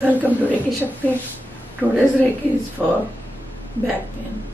Welcome to Reiki Shakti. Today's Reiki is for back pain.